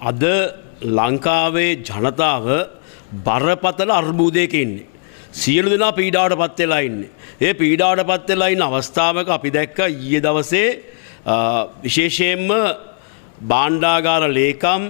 අද ලංකාවේ ජනතාව බරපතල අර්බූදයක ඉන්නේ. සියලු දෙනා පීඩාවට පත්වෙලා ඉන්න. ඒ පීඩාවට පත්වෙලා ඉන්න අවස්ථාවක අපි දැක්ක ඊය දවසේ විශේෂයෙන්ම බාණ්ඩාගාර ලේකම්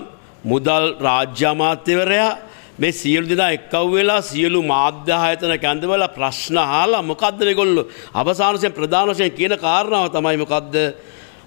මුදල් රාජ්‍යමාත්‍යවරයා මේ සියලු දෙනා එක්කව් වෙලා සියලු මාධ්‍යායතන කැඳවල ප්‍රශ්න හාලා මොකක්ද මේගොල්ලෝ අවසානසයෙන් ප්‍රධාන වශයෙන් කියන කාරණාව තමයි මොකද්ද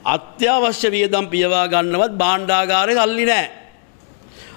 අත්‍යවශ්‍ය වියදම් පියවා ගන්නවත් බාණ්ඩාගාරේ සල්ලි නැහැ.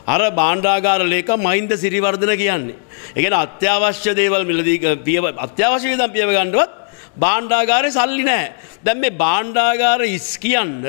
අර බාණ්ඩාගාර ලේක මහින්ද සිරිවර්ධන කියන්නේ. එකන අත්‍යවශ්‍ය දේවල් මිලදී පියව අත්‍යවශ්‍ය වියදම් පියව ගන්නවත් බාණ්ඩාගාරේ සල්ලි නැහැ. දැන් මේ බාණ්ඩාගාර ඉස් කියන්න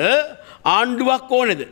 ආණ්ඩුවක් ඕනේද?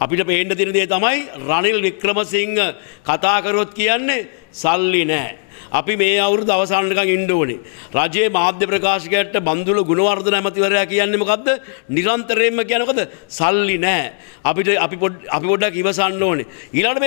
අපිට පේන්න තියෙන දේ තමයි රනිල් වික්‍රමසිංහ කතා කරොත් කියන්නේ සල්ලි නැහැ. අපි මේ අවුරුදු අවසානකම් ඉන්න ඕනේ. රජයේ මාධ්‍ය ප්‍රකාශකයට බන්දුල ගුණවර්ධන ඇමතිවරයා කියන්නේ මොකද්ද? නිරන්තරයෙන්ම කියන්නේ මොකද? සල්ලි නැහැ. අපිට අපි අපි පොඩ්ඩක් ඉවසන්න ඕනේ. ඊළඟට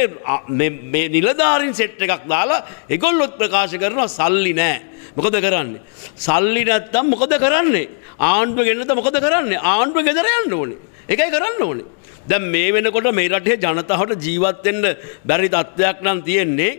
මේ මේ නිලධාරීන් සෙට් එකක් දාලා ඒගොල්ලොත් ප්‍රකාශ කරනවා සල්ලි නැහැ. මොකද කරන්නේ? සල්ලි නැත්තම් මොකද කරන්නේ? ආණ්ඩුව ගෙන්නද මොකද කරන්නේ? ආණ්ඩුව ගෙදර යන්න ඕනේ. ඒකයි කරන්න ඕනේ. දැන් මේ වෙනකොට මේ රටේ ජනතාවට ජීවත් වෙන්න බැරි තත්ත්වයක් නම් තියෙන්නේ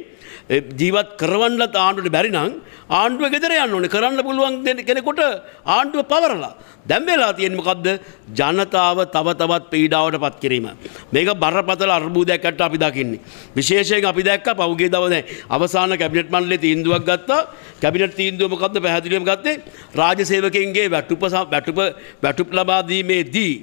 ජීවත් කරවන්නත් ආණ්ඩුවට බැරි නම් ආණ්ඩුව ගෙදර යන්න ඕනේ. කරන්න පුළුවන් කෙනෙකුට ආණ්ඩුව පවරලා. දැන් වෙලා තියෙන්නේ මොකද්ද? ජනතාව තව තවත් පීඩාවට පත් කිරීම. මේක බරපතල අර්බුදයකට අපි දකින්නේ. විශේෂයෙන් අපි දැක්ක පෞගේ දවසේ අවසාන කැබිනට් මණ්ඩලයේ තීන්දුවක් ගත්තා. කැබිනට් තීන්දුව මොකද්ද පැහැදිලිවම ගත්තේ? රාජ්‍ය සේවකයන්ගේ වැටුප වැටුප වැටුප් ලබා දීමේදී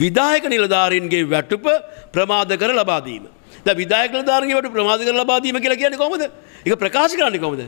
විදායක නිලධාරීන්ගේ වැටුප ප්‍රමාද කර ලබා දීම. ද විදායක නිලධාරීන්ගේ වැටුප ප්‍රමාද කර ලබා දීම කියලා කියන්නේ කොහොමද? ඒක ප්‍රකාශ කරන්නේ කොහොමද?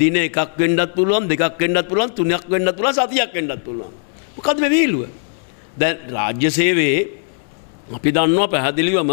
දින එකක් වෙන්නත් පුළුවන් දෙකක් වෙන්නත් පුළුවන් තුනක් වෙන්නත් පුළුවන් සතියක් වෙන්නත් පුළුවන්. මොකද්ද මේ වීලුව? දැන් රාජ්‍ය සේවයේ අපි දන්නවා පැහැදිලිවම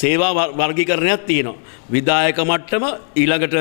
සේවා වර්ගීකරණයක් තියෙනවා. විදායක මට්ටම ඊළඟට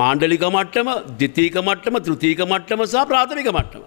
මාණ්ඩලික මට්ටම දෙතිීක මට්ටම තෘතිීක මට්ටම සහ ප්‍රාථමික මට්ටම.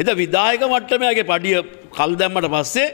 එත විදායක මට්ටමයාගේ පඩිය කල් දැම්මට පස්සේ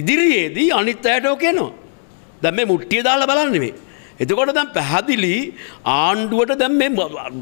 ඉදිරියේදී අනිත් අයට ඕකේනවා. දැම් මේ මුට්ටිය දාලා බලන්නෙමේ. එතකොට දැම් පැහැදිලි ආණ්ඩුවට දැම් මේ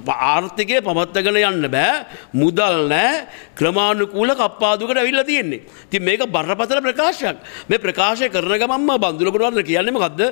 ආර්ථිකය පමත්තගෙන යන්න බෑ මුදල් නෑ ක්‍රමාණුකූල කප්පාදුකට ඇවිල්ල තියෙන්නේ. ති මේක බරපතල ප්‍රකාශයක් මේ ප්‍රකාශය කරන ගමම්ම බඳුලකොටවන්න කියන්නම ගදද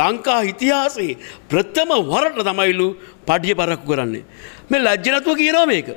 ලංකා හිතිහාසේ ප්‍රථම වරට තමයිලු පඩිය පරක්කු කරන්නේ. මේ ලජ්ජනත්ව කියනවා මේක.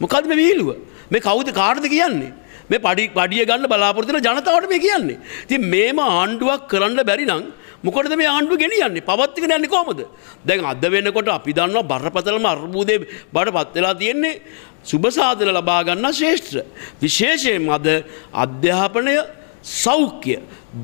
මොකද මේ වීලුව මේ කවුද කාර්ද කියන්නේ. මේ පඩි පඩිය ගන්න බලාපොරතුන ජනතාවට මේ කියන්නේ. ති මේම ආණ්ඩුවක් කරන්න බැරි නම් මොකටද මේ ආණ්ඩුව ගෙනියන්නේ පවත්තික යන්නේ කොමද දැන් අද වෙනකොට අපි දන්නවා බරපතලම අර්බූදය බඩ පත්වෙලා තියෙන්නේ සුභසාධන ලබාගන්න ශේෂ්ත්‍ර. විශේෂයෙන් අද අධ්‍යාපනය සෞඛ්‍ය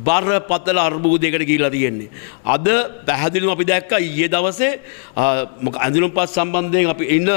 බරපතල අර්බූදයකට ගීලා තියෙන්නේ. අද පැහැදිලිම අපි දැක්ක ඊයේ දවසේ ඇඳුනුම් පත් සම්බන්ධයෙන් අපි ඉන්න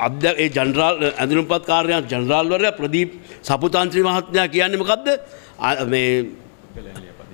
අද ඒ ජනරාල් ඇඳුනුම්පත් කාරයක් ජනරාල්වරය ප්‍රදීප් සපුතාන්ත්‍රී මහත්මයා කියන්නේ මොකක්ද මේ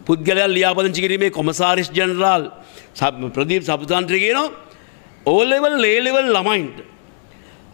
පුද්ගලයන් ලියාපදිංචි කිරීමේ කොමසාරිස් ජනරාල් ප්‍රදීප් සපුතාන්ත්‍රී කියනවා ඕලෙවල් ලේලෙවල් ළමයින්ට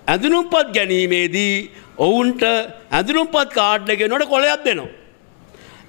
ඇඳුනුම්පත් ගැනීමේදී ඔවුන්ට ඇඳුනුම්පත් කාඩ්ඩගෙනොට කොළයක් දෙනවා.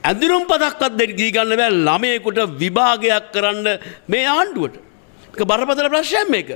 ඇඳුරුම් පදක්වත් දෙ ගීගන්න බෑ ළමයකුට විභාගයක් කරන්න මේ ආණ්ඩුවට බරපතල ප්‍රශ්යම් මේක.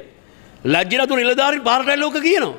ලජ්ජනතු නිලධාරින් පාරටයි ලෝක කියනවා.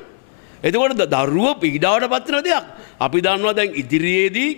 එතකොට දරුව පීඩාවට පත්වන දෙයක්. අපි දන්නවා දැන් ඉදිරියේදී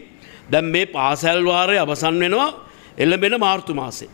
දැන් මේ පාසැල්වාරය අවසන් වෙනවා එල්ලබෙන මාර්තු මාසේ.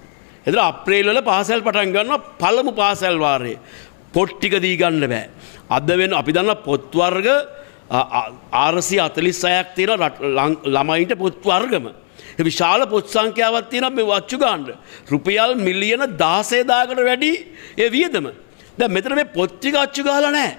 එතර අප්‍රේල්වල පාසැල් පටන් ගන්න පළමු පාසැල්වාරය පොට්ටික දී ගන්න බෑ. අද වෙන අපි දන්න පොත්වර්ග ආරසි අතලිස් අයක් තියෙන ළමයින්ට පොත්වර්ගම. විශාල පොත් සංඛ්‍යාවත් තියෙන මේ වච්චු ගාන්ඩ. රුපියල් මිලියන දාසේදාකට වැඩි ඒ වියදම. දැ මෙතන මේ පොච්චික අච්චු ගාල නෑ.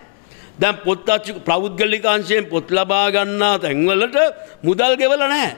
දැන් පොත් අච්චු ප්‍රෞද්ගලිකාංශයෙන් පොත් ලබා ගන්නා තැන්වලට මුදල් ගෙවල නෑ.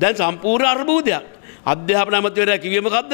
දැන් සම්පූර්ණ අර්බූදයක්. අධ්‍යාපන ඇමතිවරයා කිවීමකක්ද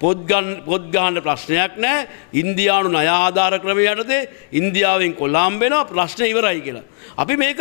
පොත්ගන් පොත්ගාන්න ප්‍රශ්නයක් නෑ ඉන්දයානු නයාධාර ක්‍රමය යටතේ ඉන්දියාවෙන් කොල්ලාම්බෙනවා ප්‍රශ්න ඉවරයි කියලා. අපි මේක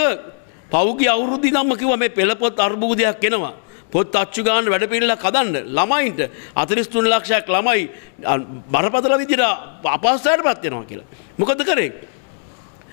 පෞගි අවුරුදි දම්ම කිව මේ පෙළපොත් අර්බූදයක් එනවා. පොත් අච්චු ගාන වැඩ පිල්ල කදන්න ළමයින්ට අතරිස්තුන් ලක්ෂයක් ළමයි බරපතල විදිර අපස්සයට පත්වෙනවා කියලා. මොකද කරේ.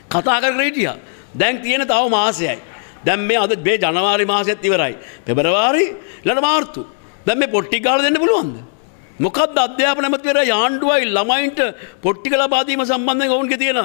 කතා කර හිටිය දැන් තියෙන තව මාසයයි. දැම් මේ අද බේ ජනවාරි මාසයත් ඉවරයි. පෙබරවාරි ලට මාර්තු දැම් මේ පොට්ටි කාල දෙන්න පුළුවන්ද. මොකද අධ්‍යාපන ඇමතිවර යාණ්ඩුවයි ළමයින්ට පොට්ටික ලබාදීම සම්බන්ධය ඔවුන්ගේ තියෙන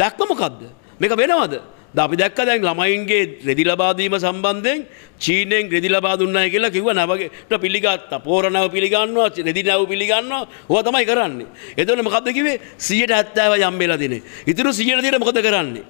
දැක්ම මොකක්ද මේක වෙනවද ද අපි දැක්ක දැන් ළමයින්ගේ රෙදි ලබාදීම සම්බන්ධයෙන් චීනයෙන් රෙදි ලබා දුන්නයි කියලා කිව්ව නැවගේට පිළිගත්තා. පෝර නැව පිළිගන්නවා, රෙදි නැව පිළිගන්නවා. ඕවා තමයි කරන්නේ. එතකොට මොකද්ද කිව්වේ? 170 යම් වෙලා දිනේ. ඉතුරු 100 දිනේ මොකද කරන්නේ?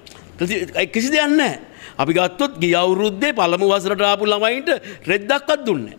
කිසි දෙයක් නැහැ. අපි ගත්තොත් ගිය අවුරුද්දේ පළමු වසරට ආපු ළමයින්ට රෙද්දක්වත් දුන්නේ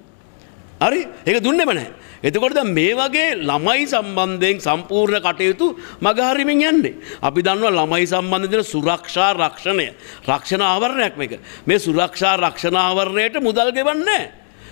නැහැ. හරි? ඒක දුන්නෙම නැහැ. එතකොට මේ වගේ ළමයි සම්බන්ධයෙන් සම්පූර්ණ කටයුතු මගහරිමින් යන්නේ. අපි දන්නවා ළමයි සම්බන්ධ සුරක්ෂා රක්ෂණය රක්ෂණ ආවරණයක් මේක. මේ සුරක්ෂා රක්ෂණ ආවරණයට මුදල් ගෙවන්නේ.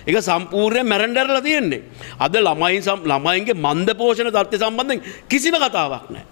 එක සම්පූර්ණය මැරන්ඩරල තියෙන්නේ. අද ළමයි ළමයින්ගේ මන්ද පෝෂණ තත්ත්ය සම්බන්ධෙන් කිසිම කතාවක් නෑ.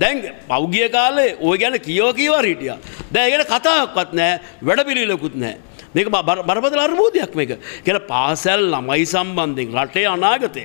දැන් පෞගිය කාලේ ඔය ගැන කියෝ කියවා හිටිය. දැගෙන කතාවක්වත් නෑ වැඩ පිළිලකුත් නෑ. මේක බරපතල අර්බෝධයක් මේක. කෙන පාසැල් ළමයි සම්බන්ධයෙන් රටේ අනාගතය.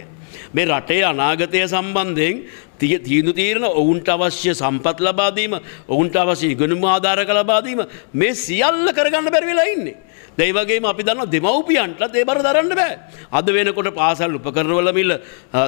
මේ රටේ අනාගතය සම්බන්ධයෙන් තිය තීනු තීරණ ඔවුන්ට අවශ්‍ය සම්පත් ලබාදීම ඔවුන්ට අවශ්‍ය ඉගනුම ආධාරක ලබාදීම මේ සියල්ල කරගන්න බැරිවෙලා ඉන්නේ. දෙවගේ අපි දන්න දෙමවපියන්ට ඒ බර දරන්න බෑ. අද වෙනකොට පාසල් උපකරවල මිල්ල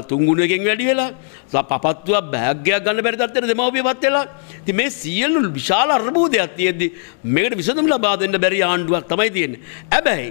තුංගුණකින් වැඩි වෙලා පපත්තුව බෑගයක් ගන්න බැරිතත්තර දෙමවපිය පත්වෙලා ති මේ සියල්ලු විශාල අර්බූධයක් තියෙද්දි මේකට විසඳම් ලබා දෙන්න බැරි ආණ්ඩුවක් තමයි තියෙන්නේ. ඇබැයි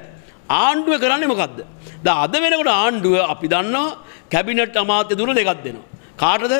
ආණ්ඩුව කරන්නේ මොකක්ද. ද අද වෙනකොට ආණ්ඩුව අපි දන්නවා කැබිනට් අමාත්‍ය දුර දෙකක් දෙනවා. කාටද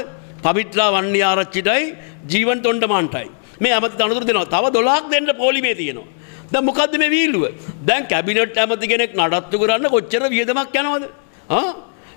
පවිත්‍රා වන්නේ ආරච්චිටයි ජීවන් තොන්ඩ මාන්ටයි මේ ඇමති තනතුර දෙනවා තව දොලාක් දෙන්න පොලිමේ තියෙනවා. ද මොකක්ද මේ වීල්ලුව දැන් කැබිනට් ඇමති කෙනෙක් නඩත්තු කරන්න කොච්චර වියදමක් යනවද?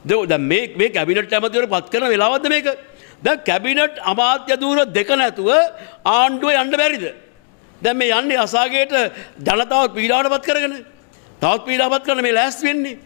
ද මේ කැබිනට් ඇමතිවර පත් කරන වෙලාවද මේක? ද කැබිනට් අමාත්‍ය දූර දෙක නැතුව ආණ්ඩුව යන්න බැරිද? දැන් මේ යන්නේ අසාගේට ජනතාව පීඩාවට පත් කරගෙන. තවත් පීඩාපත් කරන මේ ලෑස්ති වෙන්නේ.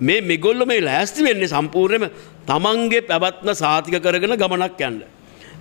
මේ මෙගොල්ල මේ ලෑස්ති වෙන්නේ සම්පූර්ණයම තමන්ගේ පැවත්ම සාතික කරගෙන ගමනක් යන්න.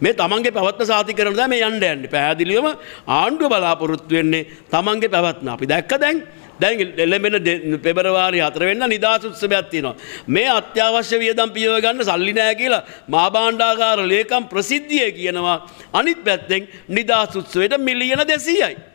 මේ තමන්ගේ පැවත්ම සාති කරන මේ යන්න යන්න පැහැදිලිවම ආණ්ඩුව බලාපොරොත්තු වෙන්නේ තමන්ගේ පැවත්ම අපි දැක්ක දැන් දැන් එල්ලෙමෙන පෙබරවාරි හතරවෙන්න නිදහසුත්සවයක් තියෙනවා. මේ අත්‍යවශ්‍ය වියදම් පියව ගන්න සල්ලි නෑ කියලා මාබාණ්ඩාකාර ලේකම් ප්‍රසිද්ධිය කියනවා අනිත් පැත්තෙන් නිදහසුත්සවයට මිලියන දෙසීයයි.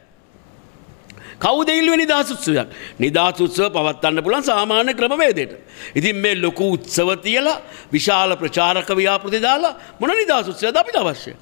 කවුද ඉල්ලුව නිදහසුත්සවයක්. නිදහසුත්සව පවත්වන්න පුළන් සාමාන්‍ය ක්‍රමවේදයට. ඉතින් මේ ලොකු උත්සව තියලා විශාල ප්‍රචාරක ව්‍යාපෘති දාලා මොන නිදහසුත්සවද අපිට අවශ්‍ය.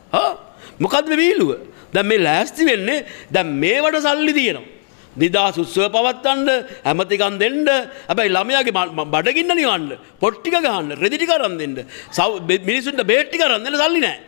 මොකක්ද වීලුව. දැන් මේ ලෑස්ති වෙන්නේ දැන් මේවට සල්ලි තියෙනවා. නිදහස් උත්සව පවත්වන්න ඇමතිකන් දෙන්න හැබැයි ළමයාගේ බඩගින්න නිවන්න පොට්ටික ගන්න රෙදිටි කරන් දෙන්න සව් මිනිසුන්ට බේට්ටි කරන් දෙන්න සල්ලි නෑ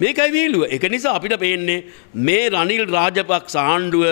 මේකයි වීලුව එක නිසා අපිට පේන්නේ මේ රනිල් රාජපක්ෂ ආණ්ඩුව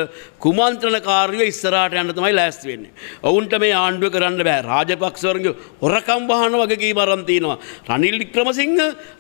කුමන්ත්‍රණකාරයව ඉස්සරහට යන්න තමයි ලෑස්ති වෙන්නේ. ඔවුන්ට මේ ආණ්ඩුව කරන්න බෑ රාජපක්ෂවරගේ හොරකම් වහන වගේ මරන් තියෙනවා. රනිල් වික්‍රමසිංහ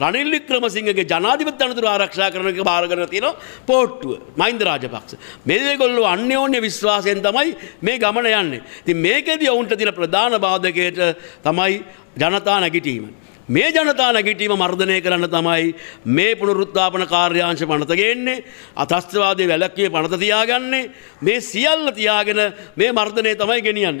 රනිල් වික්‍රමසිංහගේ ජනාධිපති අනතුරු ආරක්ෂා කරන එක බාර කරන තියෙනවා පොට්ටුව මහින්ද රාජපක්ෂ. මේගොල්ලෝ අන්‍යෝන්‍ය විශ්වාසයෙන් තමයි මේ ගමන යන්නේ. ඉතින් මේකෙදී ඔවුන්ට තියෙන ප්‍රධාන බාධකයට තමයි ජනතා නැගිටීම. මේ ජනතා නැගිටීම මර්ධනය කරන්න තමයි මේ පුනරුත්ථාපන කාර්යාංශ පනතගේන්නේ අතස්ත්‍රවාදය වැලක්වේ පනත තියාගන්නේ මේ සියල්ල තියාගෙන මේ මර්ධනය තමයි ගෙනියන්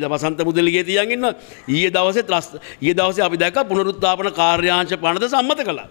වසන්ත මුදලිගේ තියගන්න ඒ දවස ත්‍රස් ඒ දවස අපි දැක පුනරුත්ථාපන කාර්යාංශ පනත සම්මත කළා.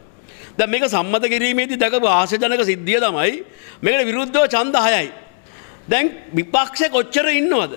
ද මේක සම්මත කිරීමේදී දැක ආශජනක සිද්ධිය තමයි මේකට විරුද්ධව චන්ද හයයි. දැන් විපක්ෂ කොච්චර ඉන්නවද.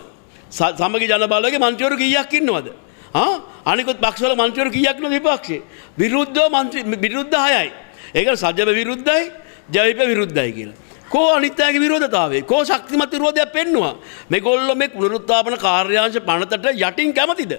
සමගි ජනබලගේ මංචවරු කීයක් ඉන්නවද. අනිකුත් පක්ෂවල මන්ත්‍රවරු කීයක්න විපක්ෂේ? විරුද්ධ මන්ත්‍ර විරුද්ධ හයයි. ඒක සජ්‍යම විරුද්ධයි ජවිප විරුද්ධයි කියලා. කෝ අනිත්‍යගේ විරෝධතාවේ කෝ ශක්තිමත් විරෝධයක් පෙන්නවා? මේ ගොල්ල මේ පුනරුත්ථාපන කාර්යාංශ පනතට යටින් කැමතිද.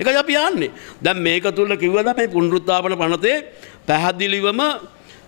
එක අපි යන්නේ දැන් මේක තුළ කිව්වද මේ පුනරුත්ථාපන පනතේ පැහැදිලිවම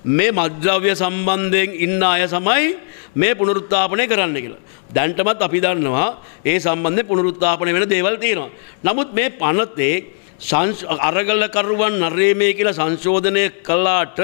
මේ මද්‍රව්‍ය සම්බන්ධයෙන් ඉන්න අය සමයි මේ පුනරුත්ථාපනය කරන්න කියලා. දැන්ටමත් අපි දන්නවා ඒ සම්බන්ධය පුනරුත්ථාපනය වෙන දේවල් තියෙනවා. නමුත් මේ පනතේ අරගල්ලකරුවන් නරේමේ කියලා සංශෝධනය කලාට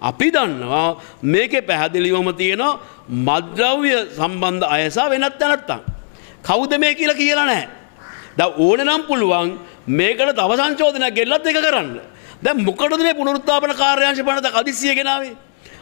අපි දන්නවා මේක පැහැදිලිවම තියෙනවා මද්‍රව්‍ය සම්බන්ධ අයසා වෙනත් තැනත්තම්. කෞද මේ කියලා කියලා නෑ. ද ඕන නම් පුළුවන් මේකට තව සංශෝධනයක් ගෙල්ලත් එක කරන්න. දැ මොකටද මේ පුනරුත්ථාපන කාර්යංශ පනත අදිසිය ගෙනාවේ.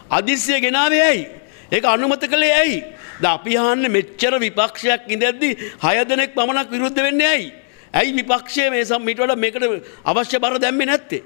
අදිස්සිය ගෙනාවේ ඇයි. ඒක අනුමත කළේ ඇයි. ද අපි හන්න මෙච්චර විපක්ෂයක් ඉඳද්දි හය දෙනෙක් පමණක් විරුද්ධ වෙන්න ඇයි. ඇයි විපක්ෂය මේ සම්මිට වඩ මේකට අවශ්‍ය බර දැම්ම නැත්තේ.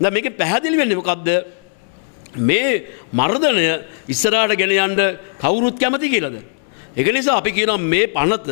ද මේක පැහැදිලි වෙන්න මොකක්ද. මේ මර්ධනය ඉස්සරාට ගෙන යන්ඩ කවුරුත් කැමති කියලද. එක නිසා අපි කියනවා මේ පනත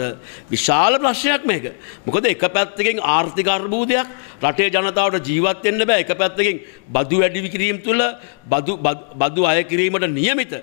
විශාල ප්‍රශ්නයක් මේක. මොකද එක පැත්තකින් ආර්ථික අර්බූදයක් රටේ ජනතාවට ජීවත් වෙන්න බෑ. එක පැත්තකින් බදු වැඩි කිරීම තුළ බදු බදු අය කිරීමට නියමිත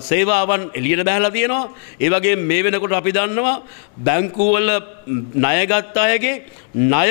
සේවාවන් එළියට බැහැලා තියෙනවා. ඒ වගේ මේ වෙනකොට අපි දන්නවා බැංකුවල ණයගත් අයගේ ණය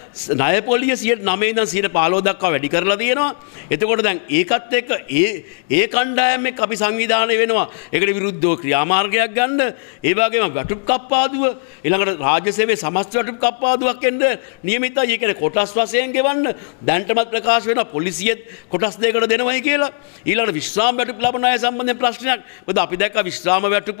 ණය පොලිය 9 ඉඳන් 15 දක්වා වැඩි කරලා තියෙනවා. එතකොට දැන් ඒකත් එක්ක ඒ ඒ කණ්ඩායම් එක්ක අපි සංවිධානය වෙනවා. ඒකට විරුද්ධව ක්‍රියාමාර්ගයක් ගන්න. ඒ වගේම වැටුප් කප්පාදුව ඊළඟට රාජ්‍ය සේවයේ සමස්ත වැටුප් කප්පාදුවක් එන්න නියමිතයි. ඒ කියන්නේ කොටස් වශයෙන් ගෙවන්න දැන්ටමත් ප්‍රකාශ වෙනවා පොලිසියෙත් කොටස් දෙකකට දෙනවයි කියලා. ඊළඟට විශ්‍රාම වැටුප් ලබන අය සම්බන්ධයෙන් ප්‍රශ්නයක්. මොකද අපි දැක්ක විශ්‍රාම වැටුප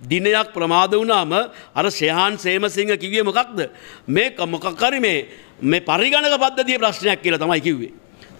දිනයක් ප්‍රමාද වුණාම අර ශයහාන් සේමසිංහ කිව්වේ මොකක්ද? මේ මොකක් හරි මේ මේ පරිගණක පද්ධතිය ප්‍රශ්නයක් කියලා තමයි කිව්වේ.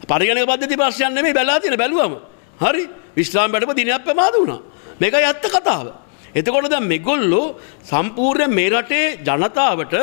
පරිගණක පද්ධති ප්‍රශ්නයක් නෙමෙයි බැලලා තියෙන බැලුවම. හරි විශ්‍රාම වැටුප දිනයක් ප්‍රමාද වුණා. මේකයි ඇත්ත කතාව. එතකොට දැන් මෙගොල්ලෝ සම්පූර්ණ මේ රටේ ජනතාවට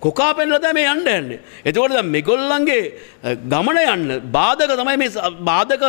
කොකා පෙන්ලා තමයි යන්න යන්නේ. එතකොට දැන් මෙගොල්ලන්ගේ ගමන යන්න බාධක තමයි මේ බාධක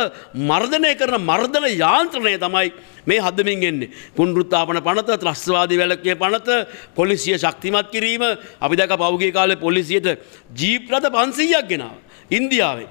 මර්ධනය කරන මර්ධන යාන්ත්‍රණය තමයි මේ හදමින් එන්නේ. පුනරුත්ථාපන පනත, ත්‍රස්තවාදී වැළකීමේ පනත, පොලිසිය ශක්තිමත් කිරීම, අපි දැක පෞද්ගලික කාලේ පොලිසියට ජීප් රථ 500ක් ගෙනාවා. ඉන්දියාවේ.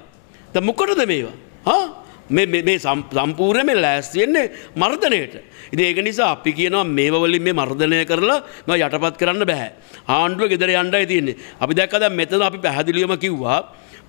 දැන් මොකටද මේවා? හා මේ සම්පූර්ණයෙන් ලෑස්ති වෙන්නේ මර්ධනයට. ඉතින් ඒක නිසා අපි කියනවා මේව වලින් මේ මර්ධනය කරලා මම යටපත් කරන්න බෑ. ආණ්ඩුව ගෙදර යන්නයි තියෙන්නේ. අපි දැක්කා දැන් මෙතන අපි පැහැදිලිවම කිව්වා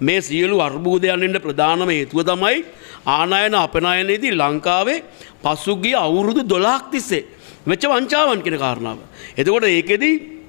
මේ සියලු අර්බූදයන්ට ප්‍රධානම හේතුව තමයි ආනයන අපනයනයේදී ලංකාවේ පසුගිය අවුරුදු 12ක් තිස්සේ වෙච්ච වංචාවන් කියන කාරණාව. එතකොට ඒකෙදී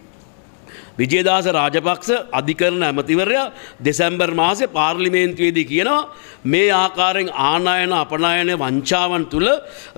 විජේදාස රාජපක්ෂ අධිකරණ ඇමතිවරයා දෙසැම්බර් මාසේ පාර්ලිමේන්තුවේදී කියනවා මේ ආකාරයෙන් ආනායන අපනායන වංචාවන් තුළ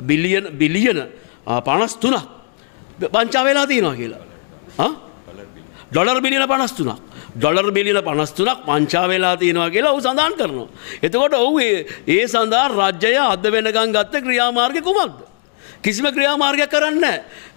බිලියන බිලියන පනස් තුනක් වංචා වෙලා තියෙනවා කියලා. ඩොලර් බිලියන පනස් තුනක්. ඩොලර් බිලියන පනස්තුනක් වංචා වෙලා තියෙනවා කියලා ඔහු සඳහන් කරනවා. එතකොට ඔහු ඒ සඳහා රජ්‍යය අද වෙනකන් ගත්ත ක්‍රියාමාර්ග කුමක්ද? කිසිම ක්‍රියාමාර්ගයක් කරන්න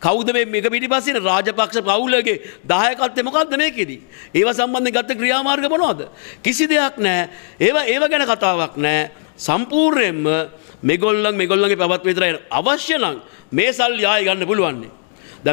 කෞද මේ පිටි පසින රාජපක්ෂ පවුලගේ දායකත්වය මොකක්ද මේකෙදී. ඒව සම්බන්ධ ගත්ත ක්‍රියාමාර්ග මොනවද. කිසි දෙයක් නෑ ඒව ඒව ගැන කතාවක් නෑ සම්පූර්යෙන්ම මෙගොල්ලන් මෙගොල්ලගේ පැවත් විතරයි අවශ්‍ය නම් මේ සල් යාය ගන්න පුළුවන්නේ. ද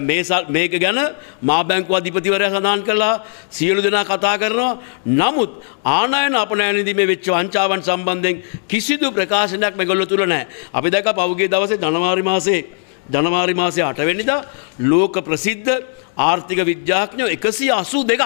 මේක ගැන මා බැංකු අධිපතිවරය සඳහන් කළා සියලු දෙනා කතා කරනවා නමුත් ආනයන අප නෑනදී මේ වෙච්ච වංචාවන් සම්බන්ධයෙන් කිසිදු ප්‍රකාශනයක් මෙගොල්ල තුළ නෑ. අපි දැක පෞගේ දවසේ ජනවාරි මාසේ ජනවාරි මාසය අටවෙනිදා ලෝක ප්‍රසිද්ධ ආර්ථික විද්‍යාඥයෝ එකසි අසූ දෙකක්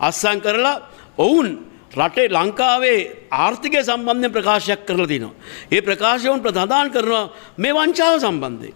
අස්සං කරලා ඔවුන් රටේ ලංකාවේ ආර්ථිකය සම්බන්ධය ප්‍රකාශයක් කරලා තිනවා. ඒ ප්‍රකාශයවුන් ප්‍රධාන කරනවා මේ වංචාව සම්බන්ධය.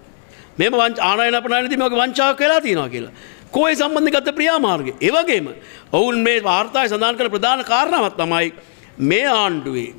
මෙම ආනයන අපනයනති මගේ වංචාවක් වෙලා තියෙනවා කියලා. කෝයි සම්බන්ධගත ප්‍රියාමාර්ග. ඒවගේම ඔවුන් මේ වාර්තාය සඳහන් කළ ප්‍රධාන කාරණාවත් තමයි මේ ආණ්ඩුවේ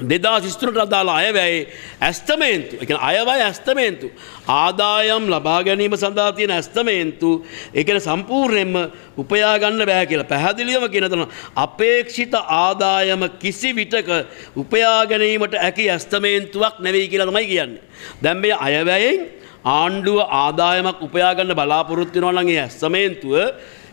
දෙදා සිස්තුනට අදාලා අයවැයි ඇස්තමේන්තු එක අයවයි ඇස්තමේන්තු. ආදායම් ලබා ගැනීම සඳහා තියෙන ඇස්තමේන්තු එකන සම්පූර්ණයෙන්ම උපයාගන්න බෑ කියලා පැහැදිලියම කියනතන අපේක්ෂිත ආදායම කිසි විටක උපයාගැනීමට ඇකි ඇස්තමේන්තුවක් නැවෙයි කියලා තමයි කියන්නේ. දැම් මේ අයවැයෙන් ආණ්ඩුව ආදායමක් උපයාගන්න බලාපොරොත්තිනවනගේ ඇස්සමේන්තුව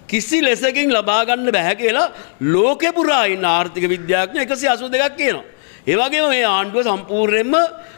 කිසි ලෙසකින් ලබාගන්න බැහැ කියලා ලෝකෙ පුරා ඉන්න ආර්ථික විද්‍යාඥ එකසි අසු දෙකක් කියනවා. ඒවගේම මේ ආණ්ඩුව සම්පූර්යෙන්ම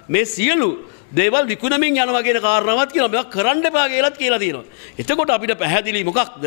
මේ සියලු දේවල් විකුණමින් යනවගේ කාරණවත් කියලා මෙයක් කරන්න එපා කියලත් කියලා තියෙනවා. එතකොට අපිට පැහැදිලි මොකක්ද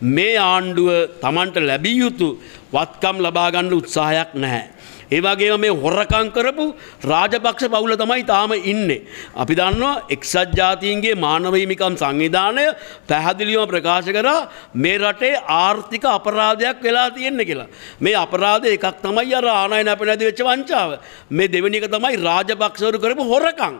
මේ ආණ්ඩුව Tamanට ලැබිය යුතු වත්කම් ලබා ගන්න උත්සාහයක් නැහැ. ඒ වගේම මේ හොරකම් කරපු රාජපක්ෂ පවුල තමයි තාම ඉන්නේ. අපි දන්නවා එක්සත් ජාතීන්ගේ මානව හිමිකම් සංවිධානය පැහැදිලිවම ප්‍රකාශ කරා මේ රටේ ආර්ථික අපරාධයක් වෙලා තියෙන්නේ කියලා. මේ අපරාධ එකක් තමයි අර ආනයන අප නැති වෙච්ච වංචාව. මේ දෙවෙනි එක තමයි රාජපක්ෂවරු කරපු හොරකම්.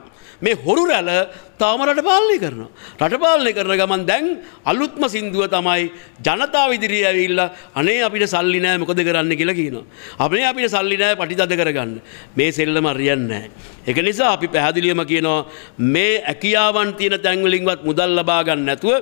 මේ හොරු රැල තාම රට පාලනය කරනවා. රට පාලනය කරන ගමන් දැන් අලුත්ම සින්දුව තමයි ජනතාව ඉදිරියේ ඇවිල්ලා අනේ අපිට සල්ලි නෑ මොකද කරන්න කියලා කියනවා. අපේ අපිට සල්ලි නෑ පටිතද කරගන්න. මේ සෙල්ලම හරියන්නේ නෑ. ඒක නිසා අපි පැහැදිලිවම කියනවා මේ ඇකියාවන් තියෙන තැන්වලින්වත් මුදල් ලබා ගන්න නැතුව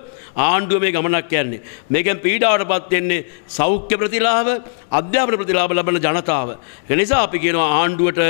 ආණ්ඩුව මේ ගමනක් යන්නේ. මේකෙන් පීඩාවටපත් වෙන්නේ සෞඛ්‍ය ප්‍රතිලාභ, අධ්‍යාපන ප්‍රතිලාභ ලබන ජනතාව. ඒ නිසා අපි කියනවා ආණ්ඩුවට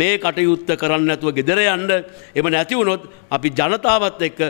මේ කටයුත්ත කරන්න නැතුව ගෙදර යන්න. එම නැති වුණොත් අපි ජනතාවත් එක්ක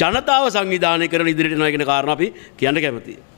ජනතාව සංවිධානය කරන ඉදිරියට නොයගෙන කාරණ අපි කියන්න කැමතියි.